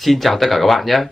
Xin chào tất cả các bạn nhé.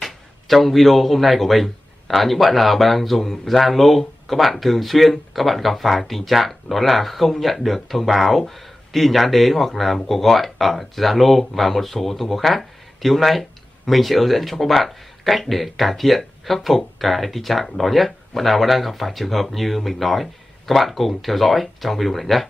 Trong video hôm nay của mình à, Những bạn nào đang dùng Zalo Các bạn thường xuyên các bạn gặp phải tình trạng Đó là không nhận được thông báo Tin nhắn đến hoặc là một cuộc gọi Ở Zalo và một số thông báo khác. Thì hôm nay mình sẽ hướng dẫn cho các bạn Cách để cải thiện khắc phục cái tình trạng đó nhé. Bạn nào mà đang gặp phải trường hợp như mình nói Các bạn cùng theo dõi trong video này nhé.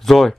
Rồi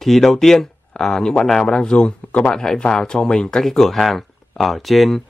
Thì đầu tiên à, những bạn nào mà đang dùng các bạn hãy vào cho mình các cái cửa hàng ở trên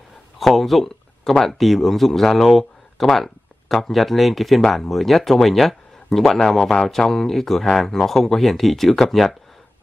kho ứng dụng. Các bạn tìm ứng dụng Zalo, các bạn cập nhật lên cái phiên bản mới nhất cho mình nhé. Những bạn nào mà vào trong những cửa hàng, nó không có hiển thị chữ cập nhật,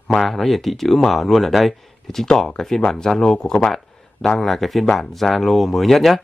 mà nó hiển thị chữ mở luôn ở đây, thì chứng tỏ cái phiên bản Zalo của các bạn đang là cái phiên bản Zalo mới nhất nhé.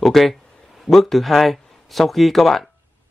Ok, bước thứ hai, sau khi các bạn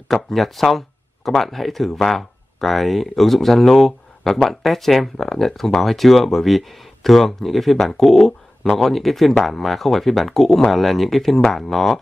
cập nhật xong, các bạn hãy thử vào cái ứng dụng Zalo và các bạn test xem đã nhận thông báo hay chưa, bởi vì thường những cái phiên bản cũ nó có những cái phiên bản mà không phải phiên bản cũ mà là những cái phiên bản nó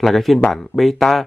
là cái phiên bản beta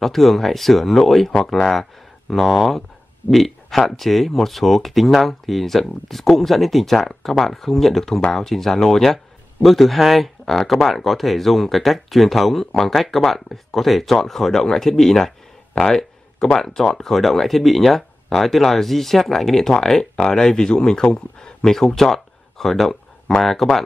nó thường hãy sửa lỗi hoặc là nó bị hạn chế một số cái tính năng thì dẫn cũng dẫn đến tình trạng các bạn không nhận được thông báo trên Zalo nhé. Bước thứ hai, à, các bạn có thể dùng cái cách truyền thống bằng cách các bạn có thể chọn khởi động lại thiết bị này. Đấy, các bạn chọn khởi động lại thiết bị nhé. Đấy, tức là reset lại cái điện thoại ấy. Ở đây ví dụ mình không mình không chọn khởi động mà các bạn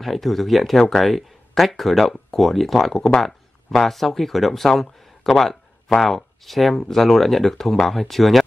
hãy thử thực hiện theo cái cách khởi động của điện thoại của các bạn. Và sau khi khởi động xong, các bạn vào xem Zalo đã nhận được thông báo hay chưa nhé.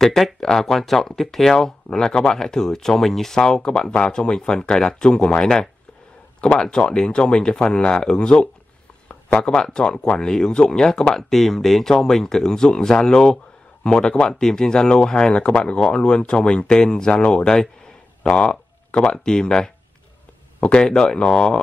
Cái cách à, quan trọng tiếp theo đó là các bạn hãy thử cho mình như sau. Các bạn vào cho mình phần cài đặt chung của máy này. Các bạn chọn đến cho mình cái phần là ứng dụng. Và các bạn chọn quản lý ứng dụng nhé. Các bạn tìm đến cho mình cái ứng dụng Zalo một là các bạn tìm trên Zalo hai là các bạn gõ luôn cho mình tên Zalo ở đây đó các bạn tìm này ok, đợi nó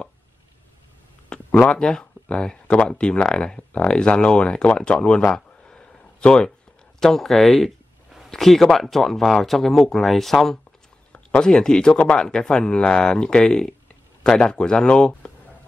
loát nhé. Đây, các bạn tìm lại này. Đấy, Zalo này, các bạn chọn luôn vào. Rồi, trong cái, khi các bạn chọn vào trong cái mục này xong, nó sẽ hiển thị cho các bạn cái phần là những cái cài đặt của Zalo.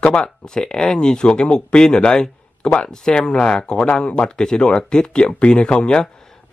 Các bạn sẽ nhìn xuống cái mục pin ở đây. Các bạn xem là có đang bật cái chế độ là tiết kiệm pin hay không nhé.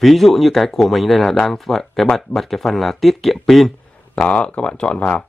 Ví dụ như cái của mình đây là đang cái bật bật cái phần là tiết kiệm pin. Đó, các bạn chọn vào.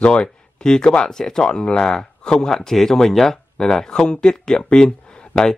Rồi thì các bạn sẽ chọn là không hạn chế cho mình nhá. Đây này, không tiết kiệm pin. Đây,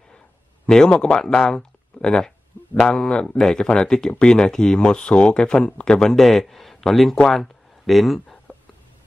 nếu mà các bạn đang, đây này, đang để cái phần là tiết kiệm pin này thì một số cái phần, cái vấn đề nó liên quan đến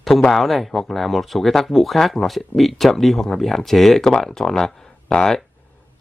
thông báo này hoặc là một số cái tác vụ khác nó sẽ bị chậm đi hoặc là bị hạn chế. Các bạn chọn là, đấy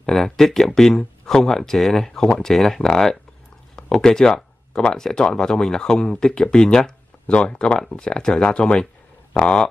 đây này, tiết kiệm pin, không hạn chế này, không hạn chế này, đấy. Ok chưa các bạn sẽ chọn vào cho mình là không tiết kiệm pin nhé rồi, các bạn sẽ trở ra cho mình. Đó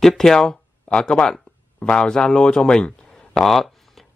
tiếp theo à, các bạn vào Zalo cho mình. Đó.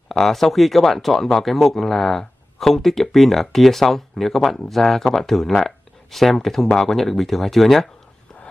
À, sau khi các bạn chọn vào cái mục là không tiết kiệm pin ở kia xong nếu các bạn ra các bạn thử lại xem cái thông báo có nhận được bình thường hay chưa nhé.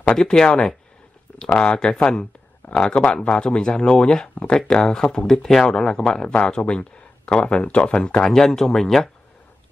Và tiếp theo này à, cái phần à, các bạn vào cho mình Zalo nhé. Một cách à, khắc phục tiếp theo đó là các bạn hãy vào cho mình các bạn phải chọn phần cá nhân cho mình nhé.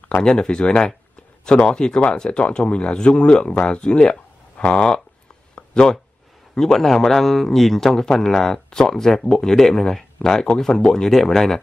Cá nhân ở phía dưới này. Sau đó thì các bạn sẽ chọn cho mình là dung lượng và dữ liệu. Đó. Rồi những bạn nào mà đang nhìn trong cái phần là dọn dẹp bộ nhớ đệm này này đấy có cái phần bộ nhớ đệm ở đây này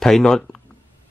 thấy nó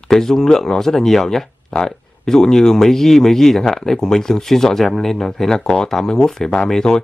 cái dung lượng nó rất là nhiều nhé. Đấy ví dụ như mấy ghi mấy ghi chẳng hạn đấy của mình thường xuyên dọn dẹp nên nó thấy là có 81,3 mê thôi.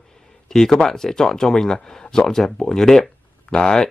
Thì các bạn sẽ chọn cho mình là dọn dẹp bộ nhớ đệm. Đấy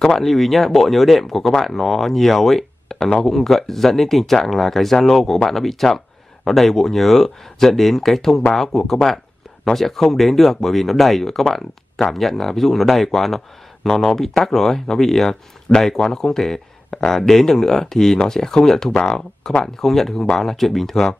các bạn lưu ý nhé bộ nhớ đệm của các bạn nó nhiều ấy nó cũng gợi dẫn đến tình trạng là cái Zalo của các bạn nó bị chậm nó đầy bộ nhớ dẫn đến cái thông báo của các bạn nó sẽ không đến được bởi vì nó đầy rồi. Các bạn cảm nhận là ví dụ nó đầy quá nó nó nó bị tắc rồi nó bị à, đầy quá nó không thể à, đến được nữa thì nó sẽ không nhận thông báo. Các bạn không nhận được thông báo là chuyện bình thường.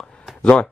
Rồi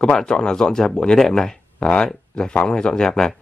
các bạn chọn là dọn dẹp bộ nhớ đệm này. Đấy giải phóng này dọn dẹp này.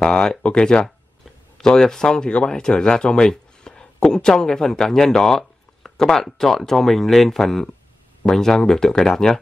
Đấy ok chưa? Dọn dẹp xong thì các bạn hãy trở ra cho mình. Cũng trong cái phần cá nhân đó các bạn chọn cho mình lên phần bánh răng biểu tượng cài đặt nhé.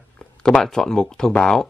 Các bạn chọn mục thông báo.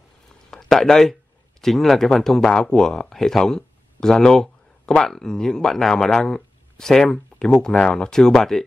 Tại đây chính là cái phần thông báo của hệ thống Zalo. Các bạn những bạn nào mà đang xem cái mục nào nó chưa bật ấy.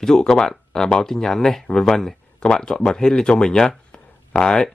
Ví dụ các bạn à, báo tin nhắn này, vân vân này, các bạn chọn bật hết lên cho mình nhé. Đấy.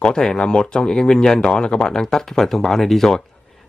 Có thể là một trong những cái nguyên nhân đó là các bạn đang tắt cái phần thông báo này đi rồi.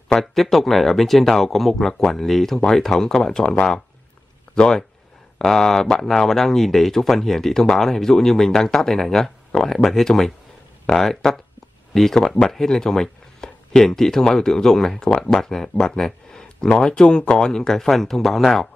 Và tiếp tục này ở bên trên đầu có mục là quản lý thông báo hệ thống các bạn chọn vào. Rồi, à, bạn nào mà đang nhìn để chỗ phần hiển thị thông báo này ví dụ như mình đang tắt đây này nhá các bạn hãy bật hết cho mình đấy tắt đi các bạn bật hết lên cho mình hiển thị thông báo biểu tượng dụng này. Các bạn bật này bật này. Nói chung có những cái phần thông báo nào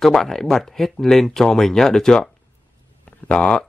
các bạn hãy bật hết lên cho mình nhé được chưa? Đó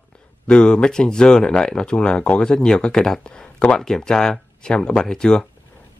từ messenger này đấy, nói chung là có rất nhiều các cài đặt. Các bạn kiểm tra xem đã bật hay chưa.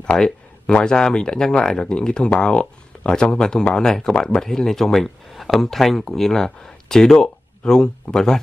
Đấy ngoài ra mình đã nhắc lại được những cái thông báo ở trong cái phần thông báo này các bạn bật hết lên cho mình. Âm thanh cũng như là chế độ rung vân vân.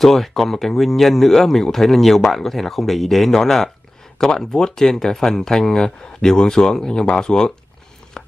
Rồi còn một cái nguyên nhân nữa mình cũng thấy là nhiều bạn có thể là không để ý đến đó là các bạn vuốt trên cái phần thanh ờ, điều hướng xuống, thanh thông báo xuống.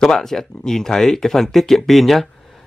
Các bạn sẽ nhìn thấy cái phần tiết kiệm pin nhé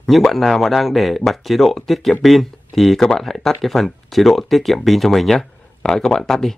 những bạn nào mà đang để bật chế độ tiết kiệm pin thì các bạn hãy tắt cái phần chế độ tiết kiệm pin cho mình nhé đấy, các bạn tắt đi.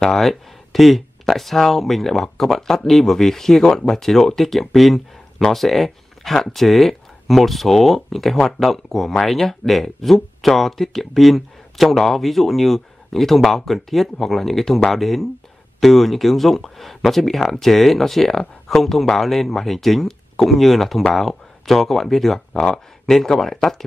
Đấy, thì tại sao mình lại bảo các bạn tắt đi? Bởi vì khi các bạn bật chế độ tiết kiệm pin, nó sẽ hạn chế một số những cái hoạt động của máy nhé để giúp cho tiết kiệm pin. Trong đó, ví dụ như những cái thông báo cần thiết hoặc là những cái thông báo đến từ những cái ứng dụng nó sẽ bị hạn chế nó sẽ không thông báo lên màn hình chính cũng như là thông báo cho các bạn biết được. Đó nên các bạn hãy tắt cái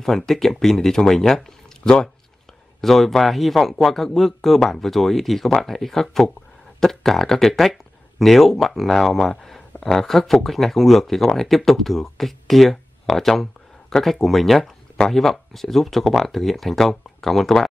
phần tiết kiệm pin này đi cho mình nhé. Rồi rồi và hy vọng qua các bước cơ bản vừa rồi thì các bạn hãy khắc phục tất cả các cái cách. Nếu bạn nào mà à, khắc phục cách này không được thì các bạn hãy tiếp tục thử cách kia ở trong các cách của mình nhé. Và hy vọng sẽ giúp cho các bạn thực hiện thành công. Cảm ơn các bạn.